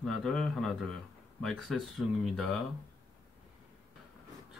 하나둘 하나둘 마이크 세스 중입니다.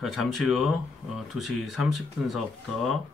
자 잠시 후 어, 2시 30분서부터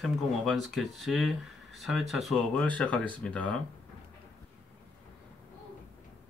캠공 어반 스케치 4회차 수업을 시작하겠습니다.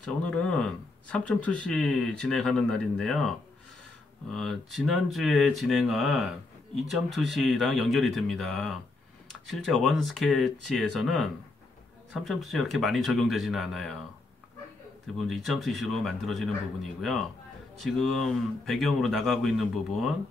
자 오늘은 3.2시 진행하는 날인데요. 어, 지난주에 진행한 2.2시랑 연결이 됩니다. 실제 어반 스케치에서는 3.2시가 그렇게 많이 적용되지는 않아요. 대부분 2.2시로 만들어지는 부분이고요. 지금 배경으로 나가고 있는 부분,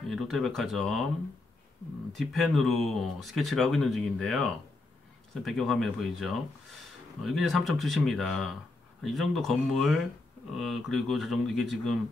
롯데백화점 음, 디펜으로 스케치를 하고 있는 중인데요. 배경 화면 보이죠? 어, 이게 3.2시입니다. 이 정도 건물, 어, 그리고 저 정도, 이게 지금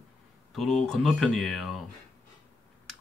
도로 건너편이에요.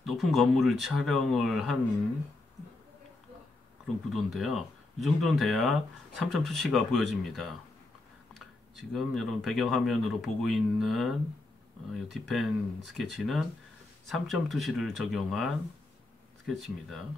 높은 건물을 촬영을 한 그런 구도인데요. 이 정도는 돼야 3.2C가 보여집니다. 지금 여러분 배경화면으로 보고 있는 어, 디펜 스케치는 3.2C를 적용한 스케치입니다.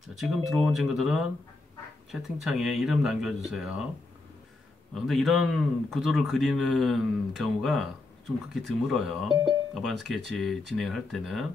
자, 지금 들어온 친구들은 채팅창에 이름 남겨주세요. 어, 근데 이런 구도를 그리는 경우가 좀 극히 드물어요. 어반 스케치 진행할 때는.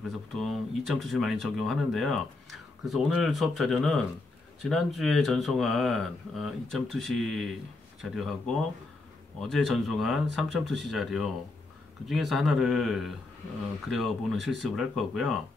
그래서 보통 2.2를 많이 적용하는데요. 그래서 오늘 수업 자료는 지난주에 전송한 2.2시 어, 자료하고 어제 전송한 3.2시 자료 그 중에서 하나를 어, 그려보는 실습을 할 거고요.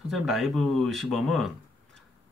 선생님 라이브 시범은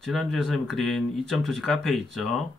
지난주에 선생님 그린 2.2시 카페 있죠.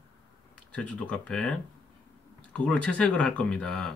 제주도 카페. 그걸 채색을 할 겁니다.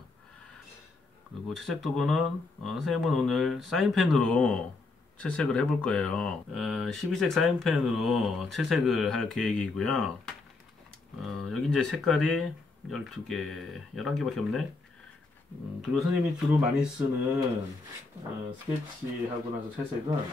그리고 채색 도구는 어, 선생님은 오늘 사인펜으로 채색을 해볼 거예요. 어, 12색 사인펜으로 채색을 할 계획이고요. 어, 여기 이제 색깔이 12개, 11개밖에 없네. 음, 그리고 선생님이 주로 많이 쓰는 어, 스케치하고 나서 채색은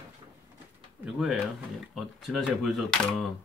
이거예요. 어, 지난 시간에 보여줬던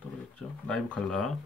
떨어졌죠? 라이브 칼라.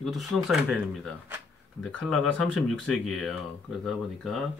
이것도 수성 사인펜입니다. 근데 칼라가 36색이에요. 그러다 보니까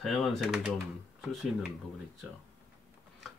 다양한 색을 좀 쓸 수 있는 부분이 있죠.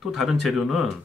또 다른 재료는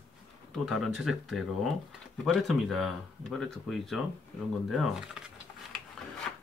또 다른 채색대로 파레트입니다. 파레트 보이죠? 이런 건데요.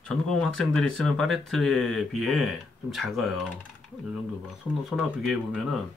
전공 학생들이 쓰는 파레트에 비해 좀 작아요. 이 정도 봐. 손, 손하고 비교해 보면은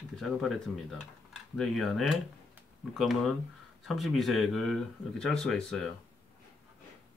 이렇게 작은 팔레트입니다. 근데 이 안에 물감은 32색을 이렇게 짤 수가 있어요.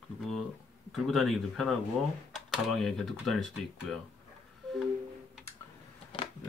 그리고 들고 다니기도 편하고 가방에 이렇게 넣고 다닐 수도 있고요.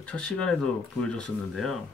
첫 시간에도 보여줬었는데요.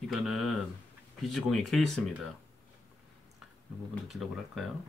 이거는 비즈공의 케이스입니다. 이 부분도 기록을 할까요?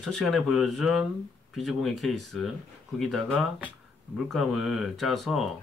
첫 시간에 보여준 비즈공의 케이스 거기다가 물감을 짜서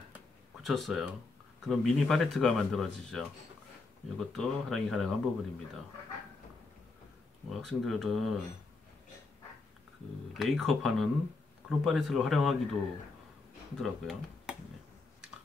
굳혔어요. 그럼 미니 팔레트가 만들어지죠. 이것도 활용이 가능한 부분입니다. 뭐 학생들은 그 메이크업 하는 그런 팔레트를 활용하기도 하더라고요. 네.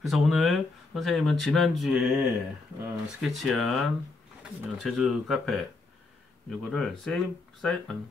그래서 오늘 선생님은 지난주에 어, 스케치한 어, 제주 카페 이거를 세임, 사인, 아,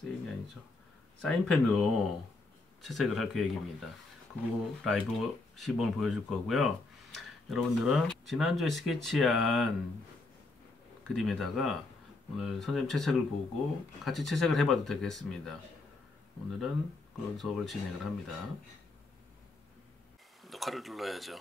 세임이 아니죠. 사인펜으로 채색을 할 계획입니다. 그리고 라이브 시범을 보여줄 거고요. 여러분들은 지난주에 스케치한 그림에다가 오늘 선생님 채색을 보고 같이 채색을 해봐도 되겠습니다. 오늘은 그런 수업을 진행을 합니다. 녹화를 눌러야죠.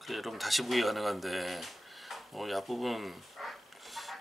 그래 여러분 다시 보기 가능한데 어, 이 앞부분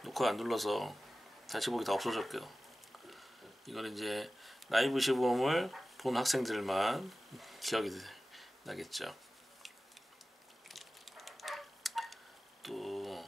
녹화 안 눌러서 다시 보기 다 없어졌고요. 이거는 이제 라이브 시범을 본 학생들만 기억이 나겠죠. 또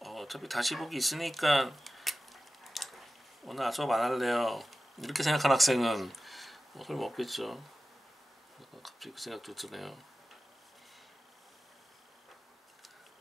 어, 어차피 다시 보기 있으니까 오늘 수업 안 할래요. 이렇게 생각한 학생은 뭐 설마 없겠죠. 갑자기 그 생각도 드네요.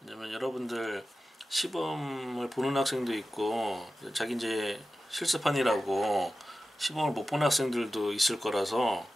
왜냐면 여러분들 시범을 보는 학생도 있고 자기 이제 실습판이라고 시범을 못 본 학생들도 있을 거라서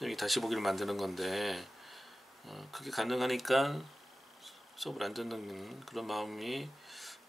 여기 다시 보기를 만드는 건데 어, 그게 가능하니까 수업을 안 듣는 그런 마음이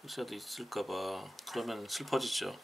혹시라도 있을까봐 그러면 슬퍼지죠.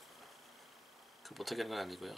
그 못하게 하는 건 아니고요.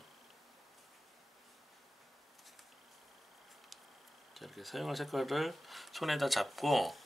자, 이렇게 사용할 색깔을 손에다 잡고 어,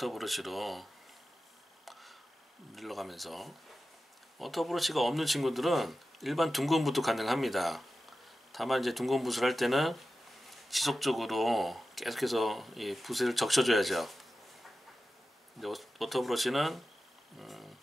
water brush로 밀어가면서 water brush가 없는 친구들은 일반 둥근 붓도 가능합니다. 다만 이제 둥근 붓을 할 때는 지속적으로 계속해서 이 붓을 적셔줘야죠. water brush는 음,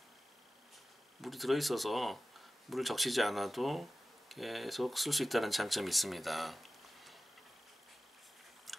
물이 들어있어서 물을 적시지 않아도 계속 쓸 수 있다는 장점이 있습니다.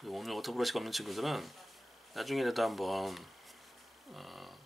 오늘 water brush가 없는 친구들은 나중에라도 한번 어,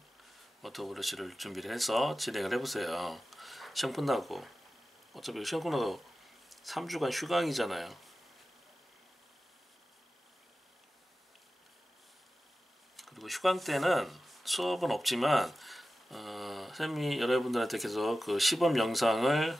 water brush를 준비를 해서 진행을 해보세요. 시험 끝나고 어차피 시험 끝나고 3주간 휴강이잖아요. 그리고 휴강 때는 수업은 없지만 어, 쌤이 여러분들한테 계속 그 시범 영상을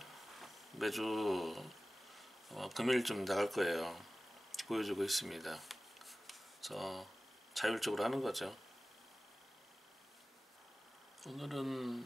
매주 어, 금요일쯤 나갈 거예요. 보여주고 있습니다. 그래서 자율적으로 하는 거죠. 오늘은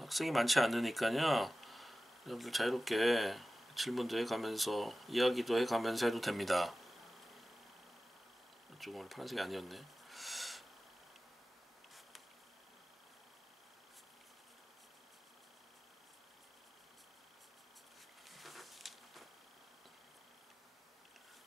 학생이 많지 않으니까요. 여러분들 자유롭게 질문도 해가면서 이야기도 해가면서 해도 됩니다. 조금 오늘 파란색이 아니었네.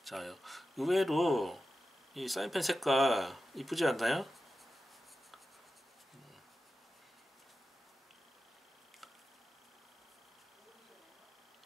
자요. 의외로 이 사인펜 색깔 이쁘지 않나요?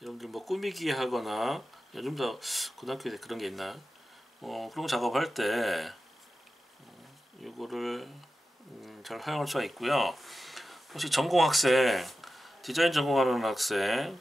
여러분들 뭐 꾸미기 하거나 요즘 도 고등학교에 그런 게 있나? 어 그런 거 작업할 때 어, 이거를 음, 잘 활용할 수가 있고요. 혹시 전공 학생 디자인 전공하는 학생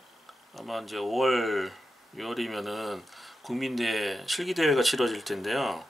아마 이제 5월 6월이면은 국민대 실기 대회가 치러질 텐데요.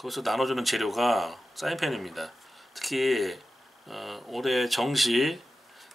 거기서 나눠주는 재료가 사인펜입니다. 특히 어, 올해 정시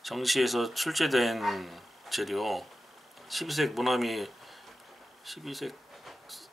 정시에서 출제된 재료 12색 모나미 12색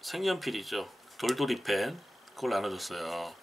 색연필이죠. 돌돌이 펜 그걸 나눠줬어요.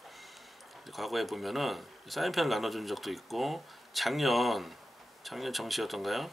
과거에 보면은 사인펜을 나눠준 적도 있고 작년 작년 정시였던가요?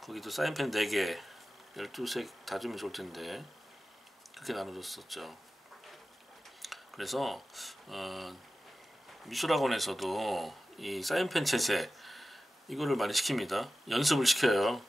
거기도 사인펜 4개 12색 다 주면 좋을 텐데 그렇게 나눠줬었죠. 그래서 어, 미술학원에서도 이 사인펜 채색 이거를 많이 시킵니다. 연습을 시켜요.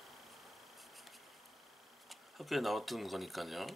학교에 나왔던 거니까요.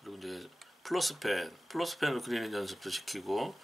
그리고 이제 플러스펜, 플러스펜으로 그리는 연습도 시키고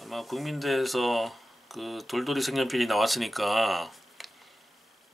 아마 국민대에서 그 돌돌이 색연필이 나왔으니까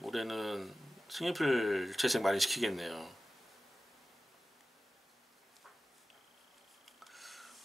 올해는 색연필 채색 많이 시키겠네요.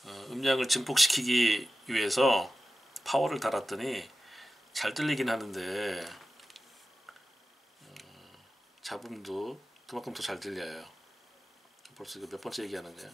음량을 증폭시키기 위해서 파워를 달았더니 잘 들리긴 하는데 어, 잡음도 그만큼 더 잘 들려요. 벌써 이거 몇 번째 얘기하는 거야?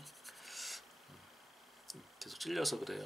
음, 계속 찔려서 그래요.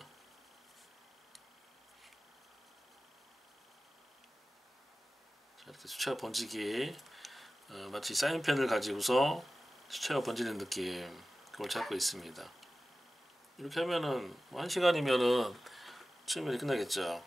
자, 이렇게 수채화 번지기 어, 마치 사인펜을 가지고서 수채화 번지는 느낌 그걸 찾고 있습니다. 이렇게 하면은 뭐 한 시간이면은 수면이 끝나겠죠.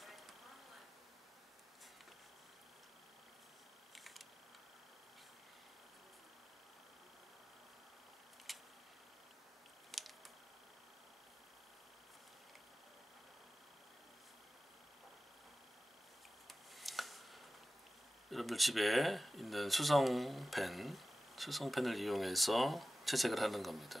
여러분들 집에 있는 수성펜, 수성펜을 이용해서 채색을 하는 겁니다.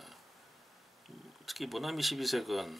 특히 모나미 12색은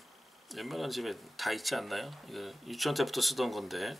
웬만한 집에 다 있지 않나요? 이거 유치원 때부터 쓰던 건데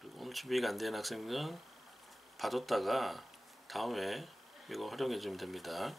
그리고 오늘 준비가 안 된 학생은 봐뒀다가 다음에 이거 활용해 주면 됩니다.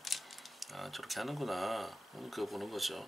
아 저렇게 하는구나. 오늘 그거 보는 거죠.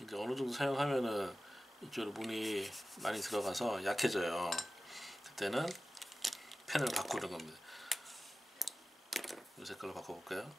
이제 어느 정도 사용하면은 이쪽으로 문이 많이 들어가서 약해져요. 그때는 펜을 바꾸는 겁니다. 이 색깔로 바꿔볼까요?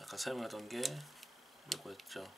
아까 사용하던 게 이거였죠.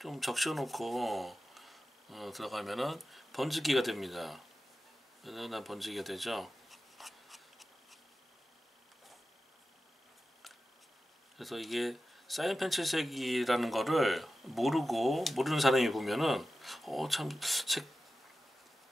좀 적셔놓고 어, 들어가면은 번지기가 됩니다. 은은한 번지기가 되죠. 그래서 이게 사인펜 채색이라는 거를 모르고 모르는 사람이 보면은 어참색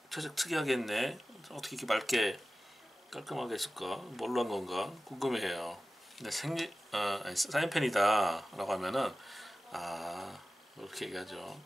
채색 특이하겠네. 어떻게 이렇게 맑게 깔끔하게 했을까? 뭘로 한 건가? 궁금해해요. 근데 생리 아 아니, 사인펜이다 라고 하면은 아 이렇게 얘기하죠.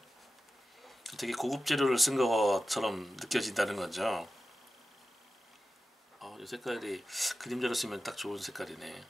되게 고급 재료를 쓴 것처럼 느껴진다는 거죠. 어, 이 색깔이 그림자로 쓰면 딱 좋은 색깔이네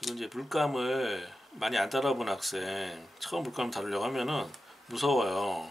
그리고 이제 물감을 많이 안 따라본 학생 처음 물감 다루려고 하면은 무서워요.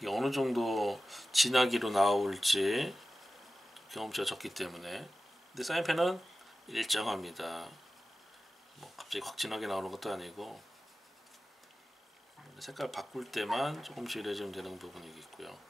이게 어느 정도 진하기로 나올지 경험치가 적기 때문에 근데 사인펜은 일정합니다. 뭐 갑자기 확 진하게 나오는 것도 아니고 색깔 바꿀 때만 조금씩 이래지면 되는 부분이 있고요.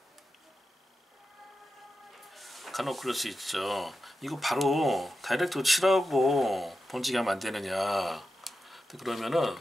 간혹 그럴 수 있죠. 이거 바로 다이렉트 칠하고 번지게 하면 안 되느냐. 그러면은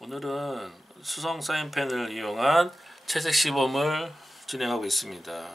오늘은 수성 사인펜을 이용한 채색 시범을 진행하고 있습니다.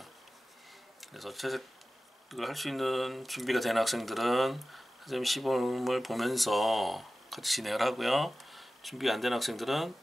그래서 채색을 할 수 있는 준비가 된 학생들은 선생님 시범을 보면서 같이 진행을 하고요. 준비 안 된 학생들은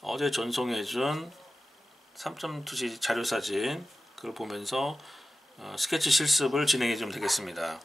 어제 전송해준 3.2시 자료사진 그걸 보면서 어, 스케치 실습을 진행해 주면 되겠습니다.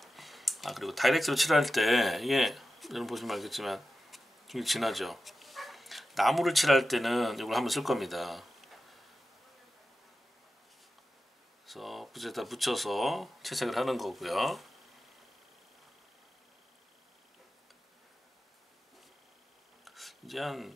아 그리고 다이렉트로 칠할 때 이게 여러분 보시면 알겠지만 굉장히 진하죠. 나무를 칠할 때는 이걸 한번 쓸 겁니다. 그래서 붓에다 묻혀서 채색을 하는 거고요. 이제 한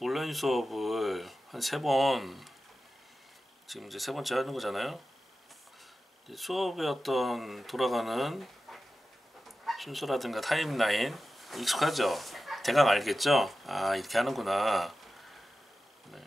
온라인 수업을 한 세 번 지금 이제 세 번째 하는 거잖아요. 수업의 어떤 돌아가는 순서라든가 타임라인 익숙하죠? 대강 알겠죠? 아 이렇게 하는구나. 네.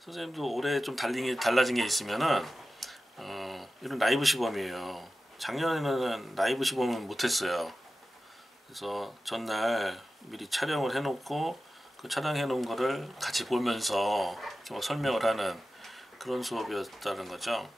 선생님도 올해 좀 달린 달라진 게 있으면은 어, 이런 라이브 시범이에요. 작년에는 라이브 시범을 못했어요. 그래서 전날 미리 촬영을 해놓고 그 촬영해 놓은 거를 같이 보면서 좀 설명을 하는 그런 수업이었다는 거죠.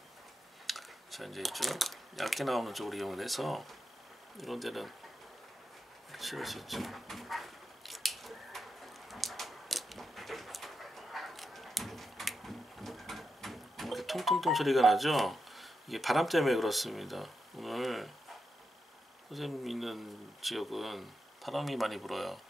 자 이제 좀 얇게 나오는 쪽으로 이용을 해서 이런 데는 칠할 수 있죠. 이렇게 통통통 소리가 나죠. 이게 바람 때문에 그렇습니다. 오늘 선생님 있는 지역은 바람이 많이 불어요.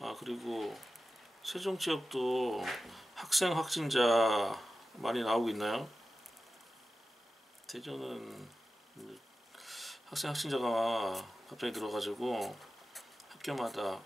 아 그리고 세종 지역도 학생 확진자 많이 나오고 있나요? 대전은 학생 확진자가 갑자기 들어가지고 학교마다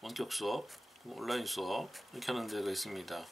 원격 수업, 온라인 수업 이렇게 하는 데가 있습니다.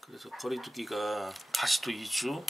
그래서 거리두기가 다시 또 2주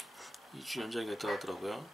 2주 연장이 됐다 하더라고요.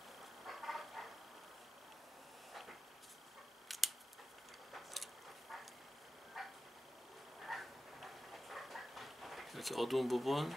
이렇게 어두운 부분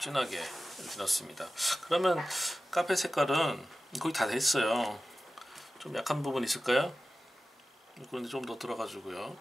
진하게 이렇게 넣습니다. 그러면 카페 색깔은 거의 다 됐어요. 좀 약한 부분 있을까요? 그런데 좀 더 들어가지고요.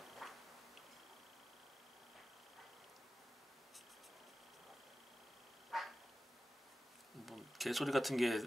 뭐 개소리 같은 게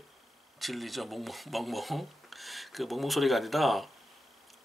진리죠. 멍멍 멍멍. 그 멍멍 소리가 아니라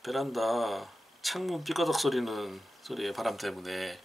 베란다 창문 삐거덕 소리는 소리에 바람 때문에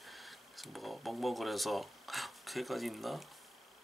그래서 뭐 멍멍거려서 개가 있나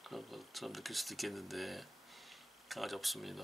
그런 것처럼 느낄 수도 있겠는데 강아지 없습니다.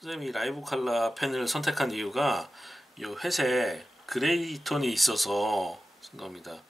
선생님이 live color 펜을 선택한 이유가 이 회색 gray 톤이 있어서 쓴 겁니다.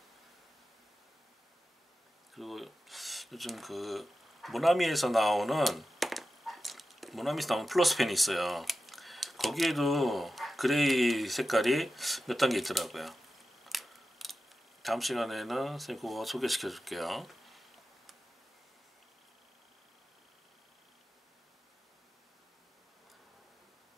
그리고 요즘 그 모나미에서 나오는 모나미에서 나오는 플러스 펜이 있어요. 거기에도 gray 색깔이 몇 단계 있더라고요. 다음 시간에는 선생님 그거 소개시켜 줄게요.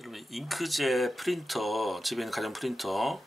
여러분 잉크젯 프린터 집에 있는 가전 프린터 어,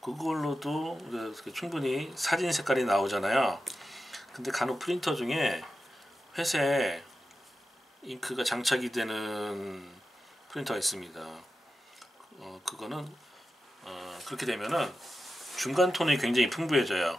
그걸로도 이렇게 충분히 사진 색깔이 나오잖아요. 근데 간혹 프린터 중에 회색 잉크가 장착이 되는 프린터가 있습니다. 어, 그거는 어, 그렇게 되면은 중간 톤이 굉장히 풍부해져요.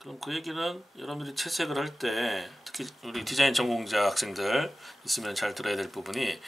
그럼 그 얘기는 여러분들이 채색을 할 때 특히 우리 디자인 전공자 학생들 있으면 잘 들어야 될 부분이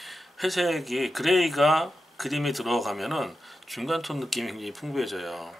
회색이 gray가 그림에 들어가면은 중간 톤 느낌이 굉장히 풍부해져요.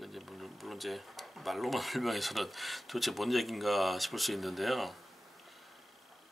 이제 물론, 물론 이제 말로만 설명해서는 도대체 뭔 얘기인가 싶을 수 있는데요.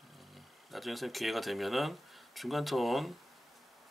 음, 나중에 선 기회가 되면은 중간 톤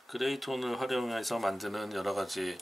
그레이 톤을 활용해서 만드는 여러 가지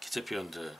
기체 표현들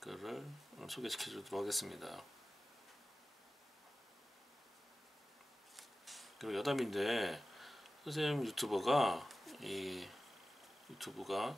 그를 소개시켜 주도록 하겠습니다. 그리고 여담인데 선생님 유튜버가 이 유튜브가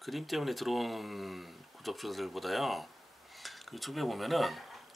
그림 때문에 들어온 구독자들보다요 그 유튜브에 보면은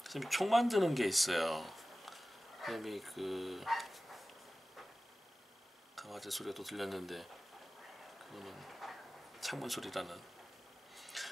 선생님 총 만드는 게 있어요. 선생님이 그 강아지 소리가 또 들렸는데 그거는 창문 소리라는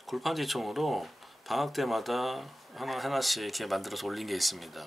골판지 총으로 방학 때마다 하나 하나씩 이렇게 만들어서 올린 게 있습니다.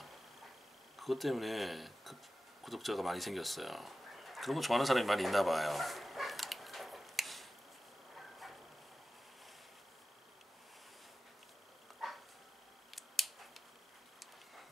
그것 때문에 그 구독자가 많이 생겼어요. 그런 거 좋아하는 사람이 많이 있나 봐요.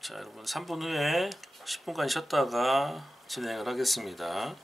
자, 여러분 3분 후에 10분간 쉬었다가 진행을 하겠습니다.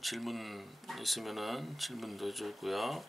질문 있으면은 질문도 해주고요.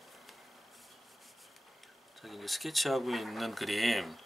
저기 이제 스케치하고 있는 그림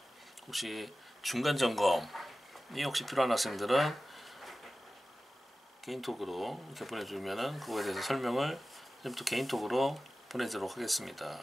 혹시 중간 점검이 혹시 필요한 학생들은 개인톡으로 이렇게 보내주면은 그거에 대해서 설명을 또 개인톡으로 보내도록 하겠습니다.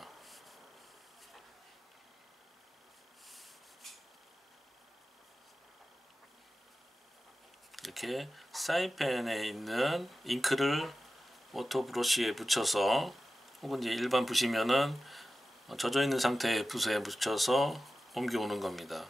이렇게 사인펜에 있는 잉크를 water brush에 붙여서 혹은 이제 일반 붓이면은 어, 젖어 있는 상태의 붓에 묻혀서 옮겨오는 겁니다.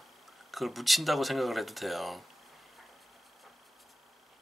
그걸 묻힌다고 생각을 해도 돼요.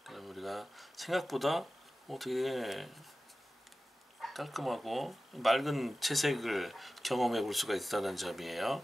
그럼 우리가 생각보다 어떻게 깔끔하고 맑은 채색을 경험해 볼 수가 있다는 점이에요.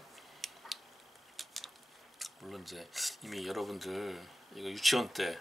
물론 이제 이미 여러분들 이거 유치원 때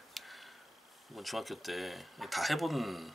혹은 중학교 때 다 해본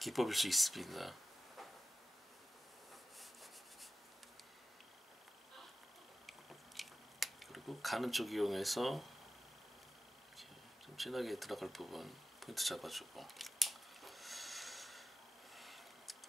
기법일 수 있습니다. 그리고 가는 쪽 이용해서 좀 진하게 들어갈 부분 포인트 잡아주고.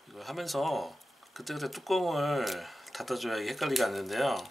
이걸 하면서 그때그때 뚜껑을 닫아줘야 헷갈리게 않는데요.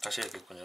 다시 해야겠군요.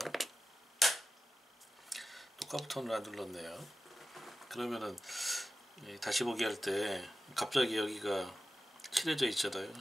똑같부터는 안 눌렀네요. 그러면은 다시 보기 할 때 갑자기 여기가 칠해져 있잖아요.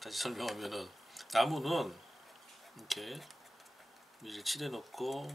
다시 설명하면은 나무는 이렇게 미리 칠해 놓고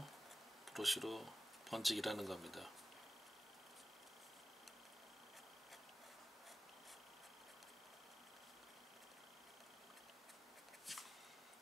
브러쉬로 번지기라는 겁니다.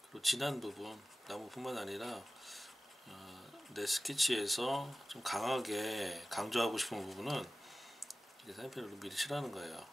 그리고 진한 부분 나무뿐만 아니라 어, 내 스케치에서 좀 강하게 강조하고 싶은 부분은 이게 사인펜으로 미리 칠하는 거예요.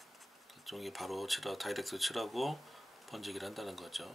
종이 바로 칠하 direct 칠하고 번지기를 한다는 거죠.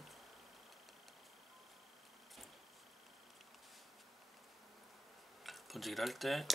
번지기를 할 때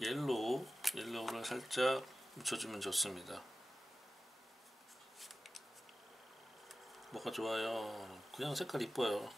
yellow, yellow를 살짝 묻혀주면 좋습니다. 뭐가 좋아요? 그냥 색깔 이뻐요.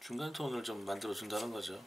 중간 톤을 좀 만들어 준다는 거죠.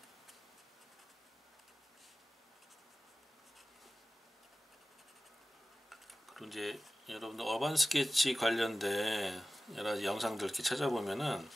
그리고 이제 여러분들 어반 스케치 관련된 여러 영상들 이렇게 찾아보면은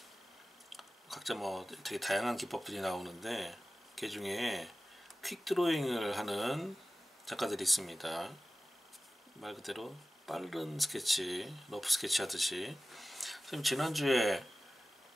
각자 뭐 되게 다양한 기법들이 나오는데 그 중에 quick 드로잉을 하는 작가들이 있습니다. 말 그대로 빠른 스케치, rough 스케치 하듯이. 선생님 지난주에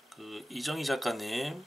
그 이정희 작가님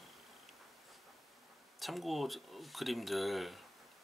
참고 그림들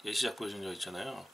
예시작 보여준 적 있잖아요.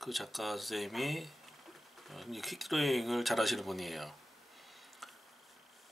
그 작가 선생님이 quick 드로잉을 잘 하시는 분이에요.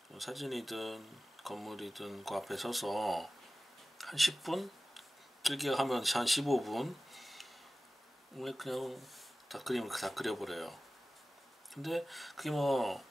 뭐 사진이든 건물이든 그 앞에 서서 한 10분 길게 하면 한 15분 왜 그냥 다 그림을 다 그려버려요. 근데 그게 뭐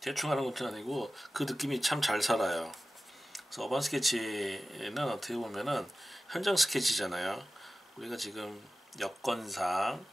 대충 하는 것도 아니고 그 느낌이 참 잘 살아요. 그래서 어반 스케치는 어떻게 보면은 현장 스케치잖아요. 우리가 지금 여건상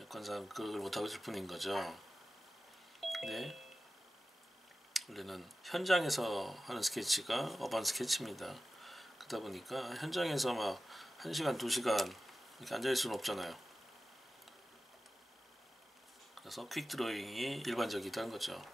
여건상 그걸 못하고 있을 뿐인 거죠. 네. 원래는 현장에서 하는 스케치가 어반 스케치입니다. 그러다 보니까 현장에서 막 1시간, 2시간 이렇게 앉아 있을 수는 없잖아요. 그래서 퀵 드로잉이 일반적이다는 거죠.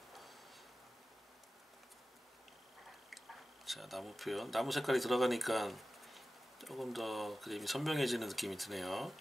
자, 나무 표현. 나무 색깔이 들어가니까 조금 더 그림이 선명해지는 느낌이 드네요.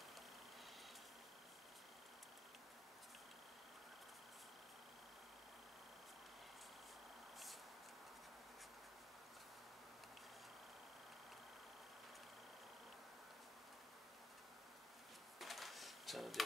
자, 이제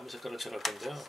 나무 색깔을 칠할 건데요.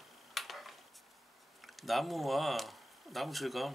나무와 나무 질감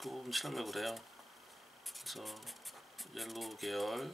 그 부분 칠하려고 그래요. 그래서 옐로우 계열,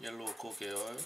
옐로우 오코 계열,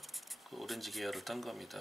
그 오렌지 계열을 딴 겁니다.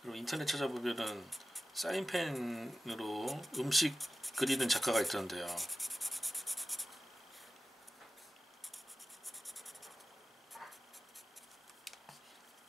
그리고 인터넷 찾아보면은 사인펜으로 음식 그리는 작가가 있던데요.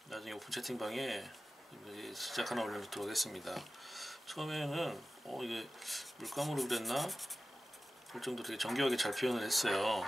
나중에 오픈 채팅방에 시작 하나 올려놓도록 하겠습니다. 처음에는 어 이게 물감으로 그렸나? 볼 정도 되게 정교하게 잘 표현을 했어요.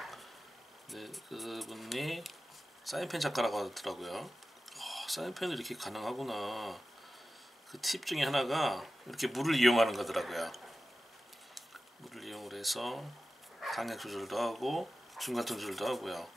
근데 그분이 사인펜 작가라고 하더라고요. 어, 사인펜을 이렇게 가능하구나. 그 팁 중에 하나가 이렇게 물을 이용하는 거더라고요. 물을 이용을 해서 강약 조절도 하고 중간 톤 조절도 하고요.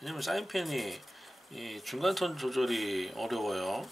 왜냐면 사인펜이 이 중간 톤 조절이 어려워요.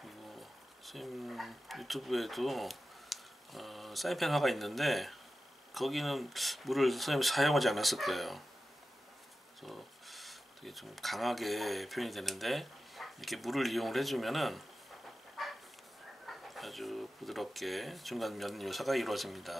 그리고 선생님 유튜브에도 어, 사인펜 화가 있는데 거기는 물을 선생님 사용하지 않았을 거예요. 그래서 되게 좀 강하게 표현이 되는데 이렇게 물을 이용을 해주면은 아주 부드럽게 중간 면 요사가 이루어집니다.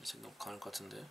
이제 너무 강할 것 같은데.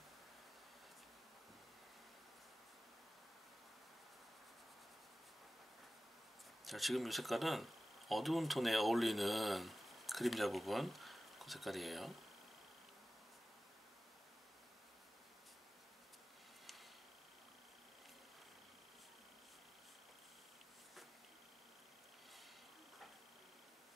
자, 지금 이 색깔은 어두운 톤에 어울리는 그림자 부분 그 색깔이에요.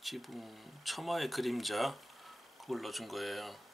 지붕 처마의 그림자 그걸 넣어준 거예요.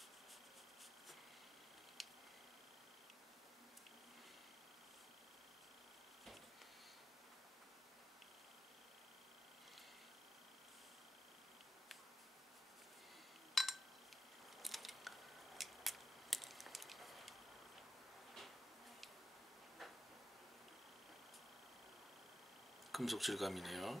금속 질감이네요.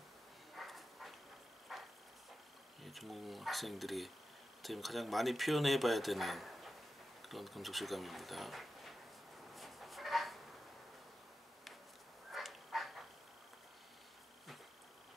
예, 중국 학생들이 보면 가장 많이 표현해 봐야 되는 그런 금속 질감입니다.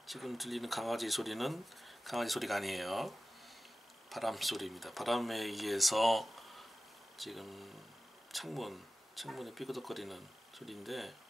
지금 들리는 강아지 소리는 강아지 소리가 아니에요. 바람 소리입니다. 바람에 의해서 지금 창문, 창문에 삐그덕거리는 소리인데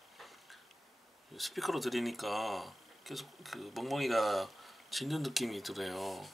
스피커로 들으니까 계속 그 멍멍이가 짖는 느낌이 들어요.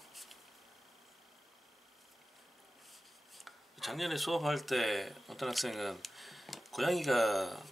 작년에 수업할 때 어떤 학생은 고양이가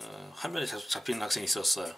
어, 화면에 계속 잡히는 학생이 있었어요.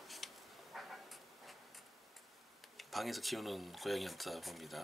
방에서 키우는 고양이였다 봅니다.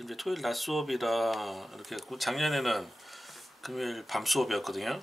지금 이제 토요일 낮 수업이라 이렇게 작년에는 금요일 밤 수업이었거든요.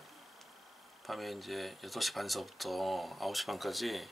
밤에 이제 6시 반서부터 9시 반까지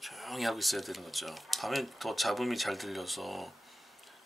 조용히 하고 있어야 되는 거죠. 밤엔 더 잡음이 잘 들려서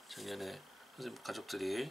작년에 선생님 가족들이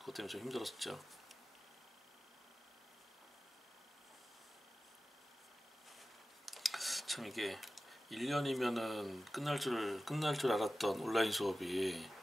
그것 때문에 좀 힘들었었죠. 참 이게 1년이면은 끝날 줄 끝날 줄 알았던 온라인 수업이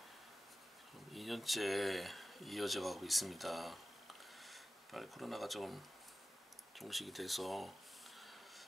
2년째 이어져 가고 있습니다. 빨리 코로나가 좀 종식이 돼서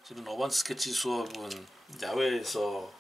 지금 어반트 스케치 수업은 야외에서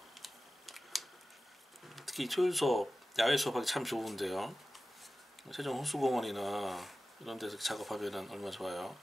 특히 토요일 수업 야외 수업하기 참 좋은데요. 세종 호수공원이나 이런 데서 작업하면 얼마나 좋아요.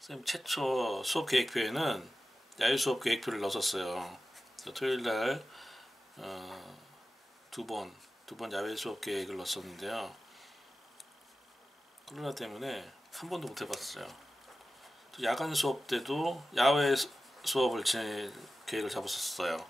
선생님 최초 수업 계획표에는 야외 수업 계획표를 넣었어요. 토요일 날 어, 두 번, 두 번 야외 수업 계획을 넣었었는데요. 코로나 때문에 한 번도 못 해봤어요. 또 야간 수업 때도 야외 수- 수업을 제 계획을 잡았었어요.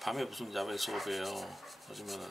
밤에 무슨 야외 수업이에요. 요즘에는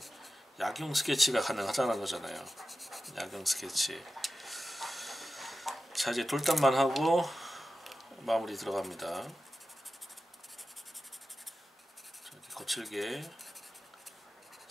야경 스케치가 가능하다는 거잖아요. 야경 스케치. 자 이제 돌담만 하고 마무리 들어갑니다. 거칠게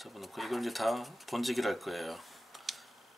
접어놓고 이걸 이제 다 번지기를 할 거예요.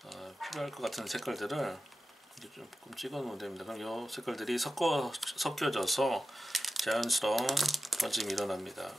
어, 필요할 것 같은 색깔들을 이제 조금 찍어 놓으면 됩니다. 그럼 이 색깔들이 섞어 섞여져서 자연스러운 번짐이 일어납니다.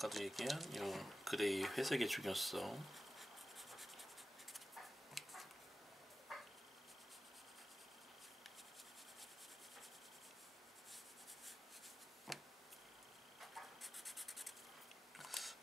아까도 얘기한 이 그레이 회색의 중요성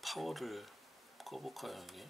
파워를 꺼볼까요 여기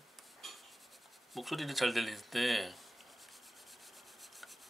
목소리를 잘 들릴 때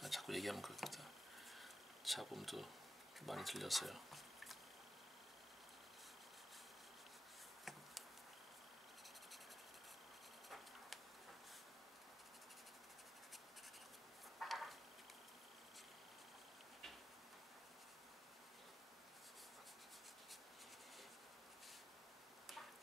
아, 자꾸 얘기하면 그렇겠다 잡음도 많이 들려서요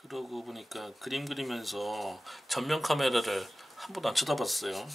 그러고 보니까 그림 그리면서 전면 카메라를 한 번도 안 쳐다봤어요.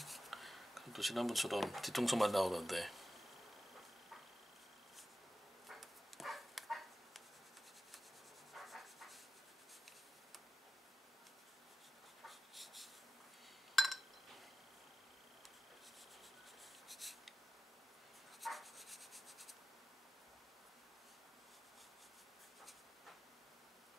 또 지난번처럼 뒤통수만 나오던데.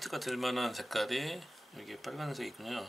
포인트가 될 만한 색깔이 여기 빨간색이군요.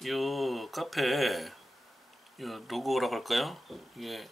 이 카페 이 로고라고 할까요? 이게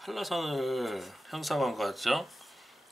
한라산을 형상한 것 같죠?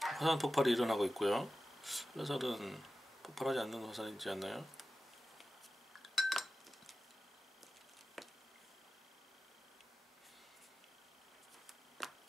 화산 폭발이 일어나고 있고요. 한라산은 폭발하지 않는 화산이지 않나요?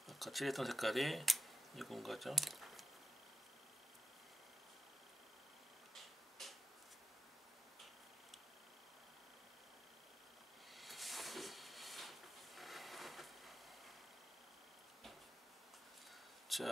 아까 칠했던 색깔이 이건 거죠?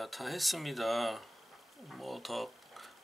자, 다 했습니다. 뭐더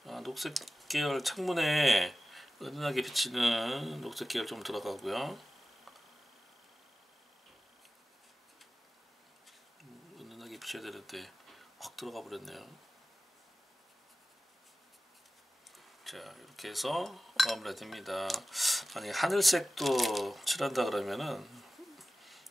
아, 녹색 계열 창문에 은은하게 비치는 녹색 계열 좀 들어가고요. 음, 은은하게 비쳐야 되는데 확 들어가 버렸네요. 자, 이렇게 해서 마무리가 됩니다. 만약에 하늘색도 칠한다 그러면은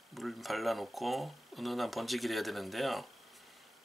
물 발라놓고 은은한 번지기를 해야 되는데요.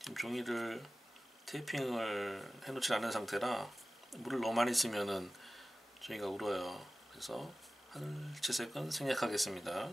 지금 종이를 테이핑을 해놓지 않은 상태라 물을 너무 많이 쓰면은 종이가 울어요. 그래서 하늘 채색은 생략하겠습니다.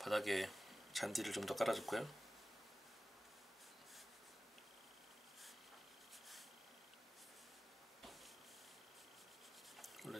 바닥에 잔디를 좀 더 깔아줄고요. 원래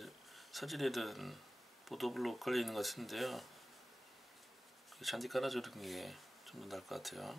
사진에는 보도블록 걸려 있는 것 같은데요. 잔디 깔아주는 게 좀 더 나을 것 같아요.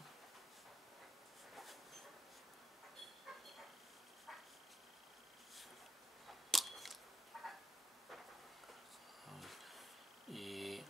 이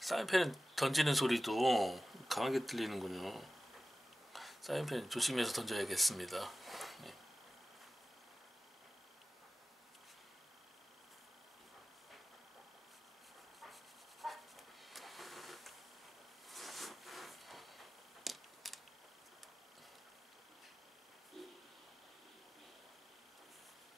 사인펜 던지는 소리도 강하게 들리는군요. 사인펜 조심해서 던져야겠습니다. 네.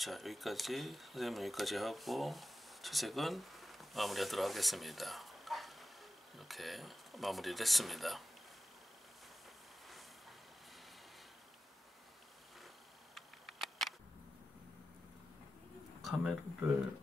자 여기까지 선생님은 여기까지 하고 채색은 마무리하도록 하겠습니다. 이렇게 마무리를 했습니다. 카메라를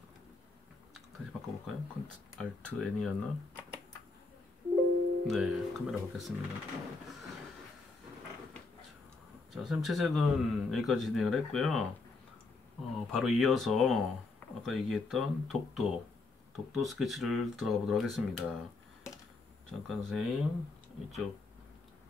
다시 바꿔볼까요? 컨트 알트 N이었나? 네, 카메라 바뀌었습니다. 자, 샘 채색은 여기까지 진행을 했고요. 어, 바로 이어서 아까 얘기했던 독도, 독도 스케치를 들어가 보도록 하겠습니다. 잠깐 선생님 이쪽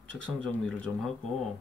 책상 정리를 좀 하고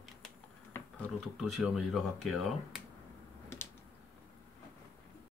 바로 독도 지엄을 이뤄 갈게요.